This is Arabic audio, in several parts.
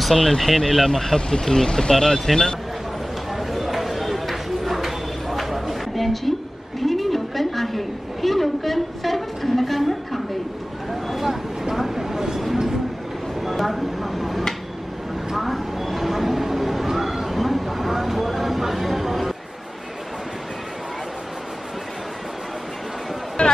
وصلنا الحين إلى محطة القطارات هنا.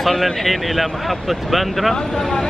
وصلنا الحين إلى محطة باندرا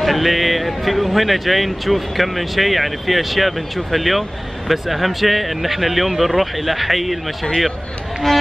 اللي في وهنا جايين نشوف كم من شيء يعني في أشياء بنشوفها اليوم. بس أهم شيء إن إحنا اليوم بنروح إلى حي المشاهير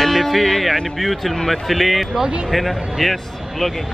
اللي فيه يعني بيوت الممثلين. هنا؟ yes vlogging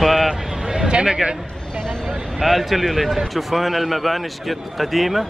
فهنا قاعد. I'll tell you later. شوفوا هنا المباني قد قديمة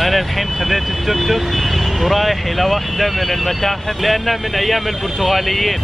أنا الحين التوك توك ورايح إلى واحدة من المتاحف لأنها من أيام البرتغاليين.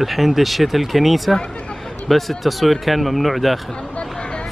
الحين دشيت الكنيسة بس التصوير كان ممنوع داخل.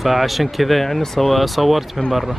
فعشان كذا يعني صو- صورت من برا.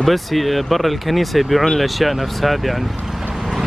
وبس برا الكنيسة يبيعون الأشياء نفس هذه يعني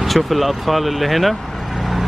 تشوف الأطفال اللي هنا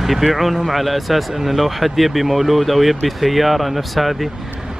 يبيعونهم على أساس أنه لو حد يبي مولود أو يبي سيارة نفس هذه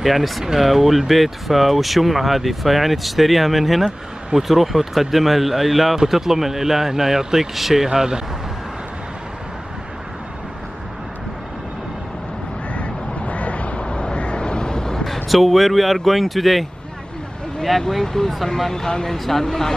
يعني آه، والبيت والشمعة هذه فيعني تشتريها من هنا وتروح وتقدمها للإله وتطلب من الإله أنه يعطيك الشيء هذا So where we are going today? We are going to Salman Khan and Shah Rukh Khan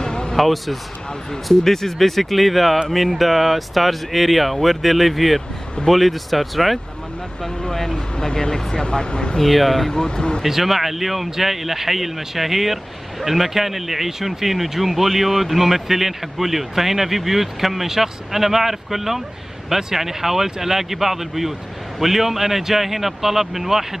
Houses. houses. So this is basically the I mean the stars area where they live here, the Bollywood stars, right? The Mannat Bungalow and the Galaxy apartment. Yeah. We go through. يا جماعة اليوم جاي إلى حي المشاهير المكان اللي يعيشون فيه نجوم بوليوود الممثلين حق بوليوود فهنا في بيوت كم من شخص أنا ما أعرف كلهم بس يعني حاولت ألاقي بعض البيوت واليوم أنا جاي هنا بطلب من واحد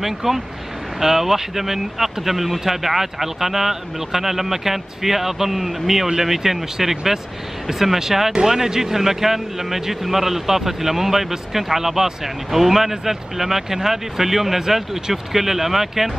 منكم آه، واحدة من أقدم المتابعات على القناة. القناة لما كانت فيها أظن 100 ولا 200 مشترك بس اسمها شهد. وأنا جيت هالمكان لما جيت المرة اللي طافت إلى مومباي بس كنت على باص يعني. وما نزلت في الأماكن هذه فاليوم نزلت وشفت كل الأماكن.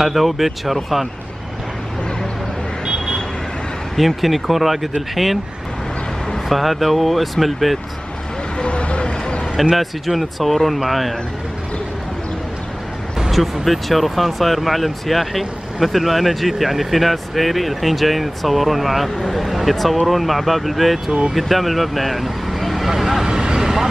هذا هو بيت شاروخان. يمكن يكون راقد الحين فهذا هو اسم البيت. الناس يجون يتصورون معاه يعني. شوفوا بيت شاروخان صاير معلم سياحي مثل ما أنا جيت يعني في ناس غيري الحين جايين يتصورون معاه يتصورون مع باب البيت وقدام المبنى يعني.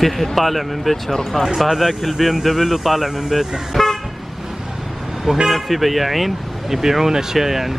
في حد طالع من بيت شاروخان فهذاك ال BMW طالع من بيته. وهنا في بياعين يبيعون أشياء يعني.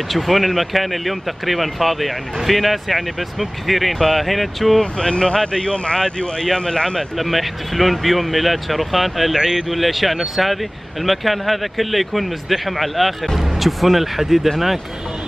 تشوفون المكان اليوم تقريبا فاضي يعني. في ناس يعني بس مو كثيرين. فهنا تشوف إنه هذا يوم عادي وأيام العمل. لما يحتفلون بيوم ميلاد شاروخان العيد والأشياء نفس هذه المكان هذا كله يكون مزدحم على الآخر. تشوفون الحديده هناك؟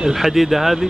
الحديده هذه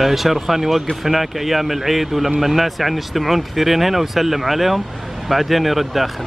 آه، شاروخان يوقف هناك أيام العيد ولما الناس يعني يجتمعون كثيرين هنا ويسلم عليهم بعدين يرد داخل.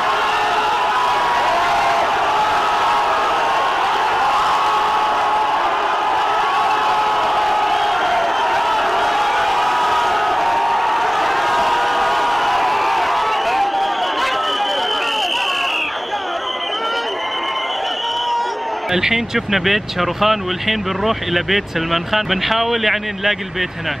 الحين شفنا بيت شاروخان والحين بنروح إلى بيت سلمان خان. بنحاول يعني نلاقي البيت هناك.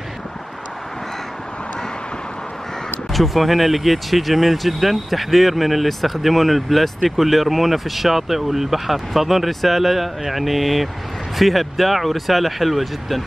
شوفوا هنا لقيت شيء جميل جدا. تحذير من اللي يستخدمون البلاستيك واللي يرمونه في الشاطئ والبحر. فأظن رسالة يعني فيها إبداع ورسالة حلوة جدا.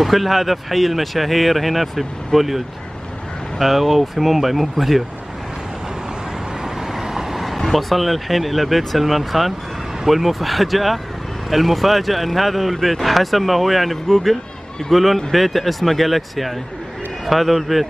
وكل هذا في حي المشاهير هنا في بوليود. آه، أو في مومباي مو بوليود. وصلنا الحين إلى بيت سلمان خان. والمفاجأة المفاجأة إن هذا هو البيت. حسب ما هو يعني في جوجل يقولون بيته اسمه جالكسي يعني. فهذا هو البيت.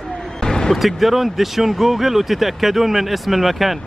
وتقدرون تدشون جوجل وتتأكدون من اسم المكان.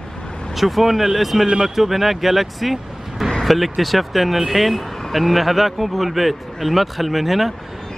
تشوفون الاسم اللي مكتوب هناك جالكسي فاللي اكتشفته إن الحين إن هذاك مو هو البيت المدخل من هنا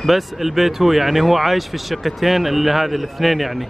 بس البيت هو يعني هو عايش في الشقتين اللي هذه الاثنين يعني.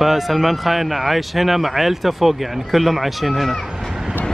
فسلمان خان عايش هنا مع عيلته فوق يعني كلهم عايشين هنا.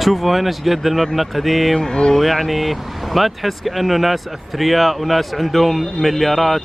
تشوفوا هنا إيش قد المبنى قديم ويعني ما تحس كأنه ناس أثرياء وناس عندهم مليارات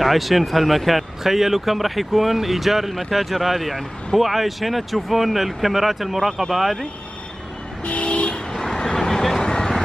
وعايشين في هالمكان. تخيلوا كم راح يكون إيجار المتاجر هذه يعني. هو عايش هنا تشوفون الكاميرات المراقبة هذه؟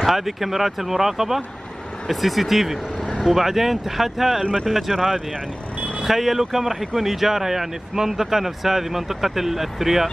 هذه كاميرات المراقبة ال CCTV. وبعدين تحتها المتاجر هذه يعني. تخيلوا كم راح يكون إيجارها يعني في منطقة نفس هذه منطقة الأثرياء.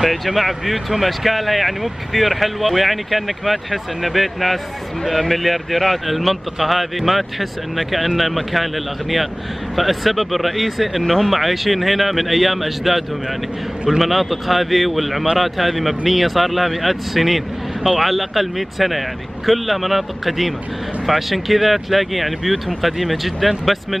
فيا جماعة بيوتهم أشكالها يعني مو بكثير حلوة ويعني كأنك ما تحس إنه بيت ناس مليارديرات. المنطقة هذه ما تحس إنه كأنه مكان للأغنياء. فالسبب الرئيسي إن هم عايشين هنا من أيام أجدادهم يعني. والمناطق هذه والعمارات هذه مبنية صار لها مئات السنين. أو على الأقل 100 سنة يعني. كلها مناطق قديمة. فعشان كذا تلاقي يعني بيوتهم قديمة جدا. بس من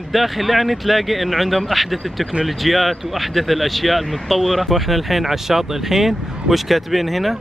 الداخل يعني تلاقي إنه عندهم أحدث التكنولوجيات وأحدث الأشياء المتطورة. وإحنا الحين على الشاطئ الحين. وش كاتبين هنا؟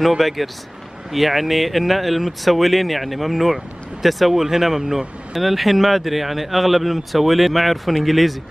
no beggars يعني إن المتسولين يعني ممنوع. التسول هنا ممنوع. أنا الحين ما أدري يعني أغلب المتسولين ما يعرفون إنجليزي.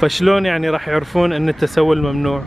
فشلون يعني راح يعرفون إن التسول ممنوع؟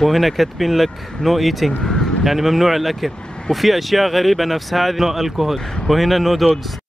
وهنا كاتبين لك no eating يعني ممنوع الأكل. وفي أشياء غريبة نفس هذه no alcohol وهنا no dogs